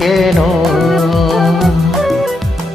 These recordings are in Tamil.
ஏனோ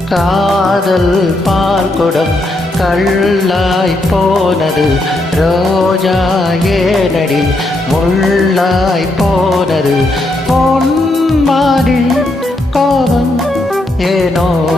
காதல் பால் குடம் கள்ளாய் போனது ரோஜா ஏனடி முள்ளாய் போனது. பொன் பொன்மானே கோபம் ஏனோ?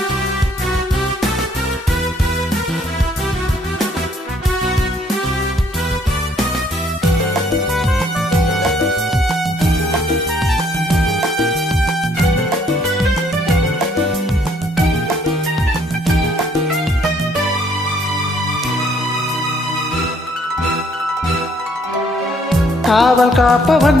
காவல் காப்பவன்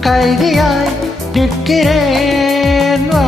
கைதியாய் நிற்கிறேன். வா.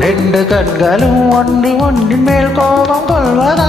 ரெண்டு கண்களும் ஒன்று ஒன்றின் மேல் கோபம் கொள்வதா?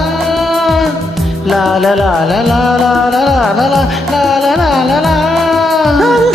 லால லால லால லால லால லால லா ஆண்கள்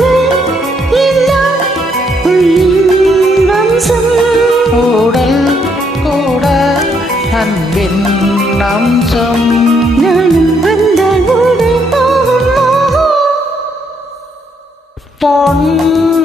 பொன் மாறி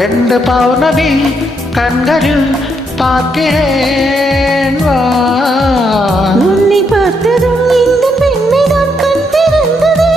ரெண்டு பௌர்ணமி கண்களில் பார்க்கிறேன் உன்னை பார்த்ததும் இந்த பெண்மைதான் கண் திறந்ததே.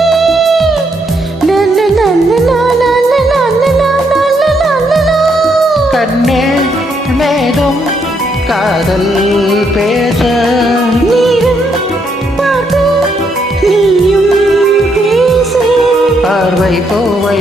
லல்ல லல்ல லா லல்ல லல்ல லா லல்ல லல்ல லா. கண்ணே மேதும் காதல் பேச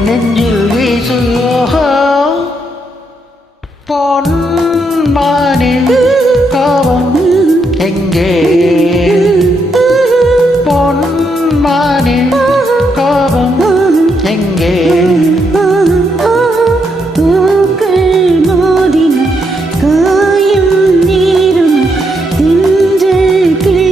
nên như ngày xưa